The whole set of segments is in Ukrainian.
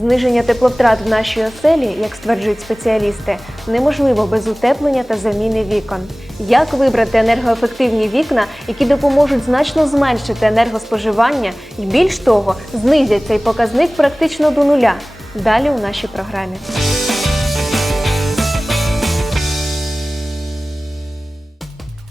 Зниження тепловтрат в нашій оселі, як стверджують спеціалісти, неможливо без утеплення та заміни вікон. Як вибрати енергоефективні вікна, які допоможуть значно зменшити енергоспоживання і більш того, знизять цей показник практично до нуля? Далі у нашій програмі.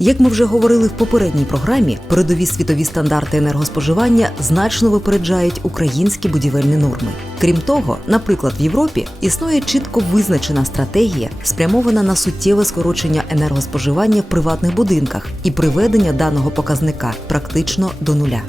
Як ми вже говорили в попередній програмі, передові світові стандарти енергоспоживання значно випереджають українські будівельні норми. Крім того, наприклад, в Європі існує чітко визначена стратегія, спрямована на суттєве скорочення енергоспоживання в приватних будинках і приведення даного показника практично до нуля.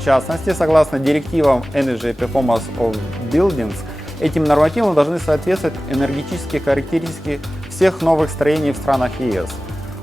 В частности, согласно директивам Energy Performance of Buildings, этим нормативам должны соответствовать энергетические характеристики всех новых строений в странах ЕС.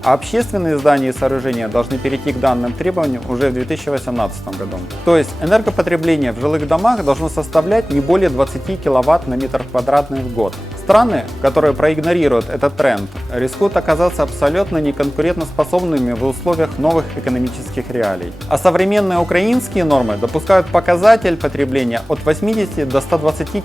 А общественные здания и сооружения должны перейти к данным требованиям уже в 2018 году. То есть энергопотребление в жилых домах должно составлять не более 20 кВт на метр квадратный в год. Страны, которые проигнорируют этот тренд, рискуют оказаться абсолютно неконкурентоспособными в условиях новых экономических реалий. А современные украинские нормы допускают показатель потребления от 80 до 120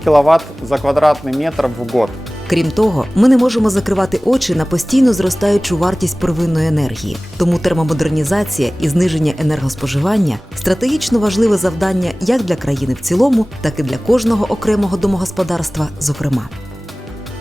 кВт за квадратный метр в год. Крім того, ми не можемо закривати очі на постійно зростаючу вартість первинної енергії. Тому термомодернізація і зниження енергоспоживання стратегічно важливе завдання як для країни в цілому, так і для кожного окремого домогосподарства, зокрема.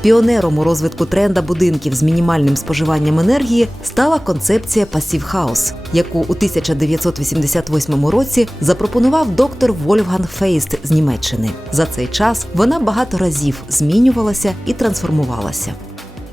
Піонером у розвитку тренда будинків з мінімальним споживанням енергії стала концепція Passive House, яку у 1988 році запропонував доктор Вольфган Фейст з Німеччини. За цей час вона багато разів змінювалася і трансформувалася.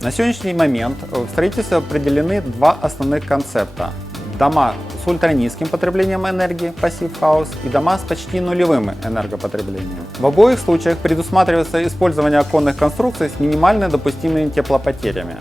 На сегодняшний момент в строительстве определены два основных концепта. Дома ультранизким потреблением энергии, пассив хаус, и дома с почти нулевым энергопотреблением. В обоих случаях предусматривается использование оконных конструкций с минимально допустимыми теплопотерями.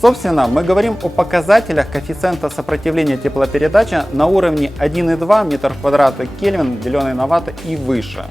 Собственно, мы говорим о показателях коэффициента сопротивления теплопередачи на уровне 1,2 метр квадратный Кельвин, деленный на ватт и выше.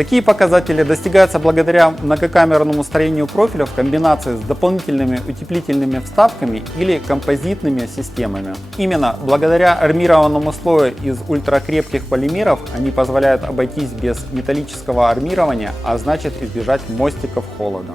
Такие показатели достигаются благодаря многокамерному строению профиля в комбинации с дополнительными утеплительными вставками или композитными системами. Именно благодаря армированному слою из ультракрепких полимеров они позволяют обойтись без металлического армирования, а значит избежать мостиков холода.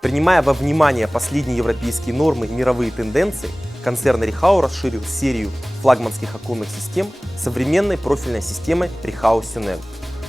Принимая во внимание последние европейские нормы и мировые тенденции, концерн Рихау расширил серию флагманских оконных систем современной профильной системой Рихау Синег.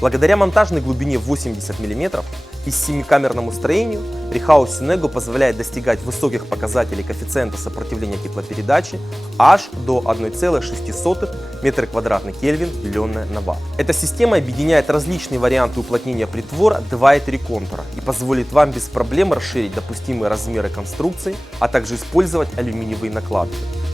Благодаря монтажной глубине 80 мм и семикамерному строению Рихау Синего позволяет достигать высоких показателей коэффициента сопротивления теплопередачи аж до 1,6 метра квадратный Кельвин, деленное на ватт. Эта система объединяет различные варианты уплотнения притвора 2 и 3 контура и позволит вам без проблем расширить допустимые размеры конструкции, а также использовать алюминиевые накладки.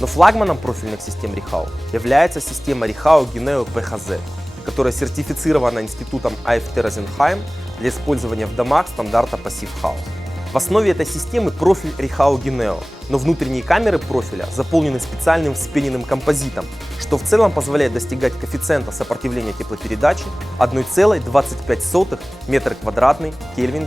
Но флагманом профильных систем Рихау является система Рихау Гинео PHZ, которая сертифицирована институтом Айф Терезенхайм для использования в домах стандарта Passive House. В основе этой системы профиль Рихау Гинео, но внутренние камеры профиля заполнены специальным вспененным композитом, что в целом позволяет достигать коэффициента сопротивления теплопередачи 1,25 метр квадратный Кельвин,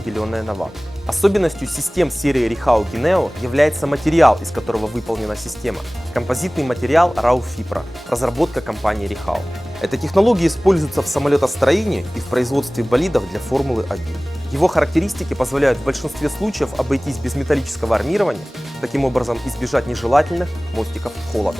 деленное на ватт. Особенностью систем серии Рихау Гинео является материал, из которого выполнена система. Композитный материал Rau Fibra, разработка компании Рихау. Эта технология используется в самолетостроении и в производстве болидов для Формулы-1. Его характеристики позволяют в большинстве случаев обойтись без металлического армирования, таким образом избежать нежелательных мостиков холода.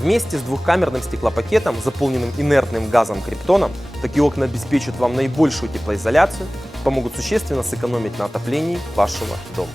Вместе с двухкамерным стеклопакетом, заполненным инертным газом криптоном, такие окна обеспечат вам наибольшую теплоизоляцию, помогут существенно сэкономить на отоплении вашего дома.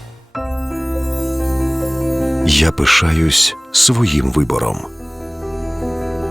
Я пишаюсь своїм вибором.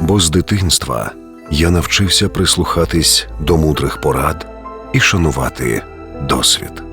Бо з дитинства я навчився прислухатись до мудрих порад і шанувати досвід.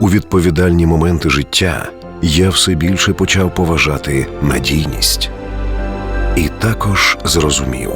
У відповідальні моменти життя я все більше почав поважати надійність. І також зрозумів,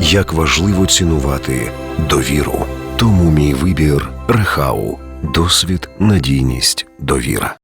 як важливо цінувати довіру. Тому мій вибір Рехау досвід, надійність, довіра.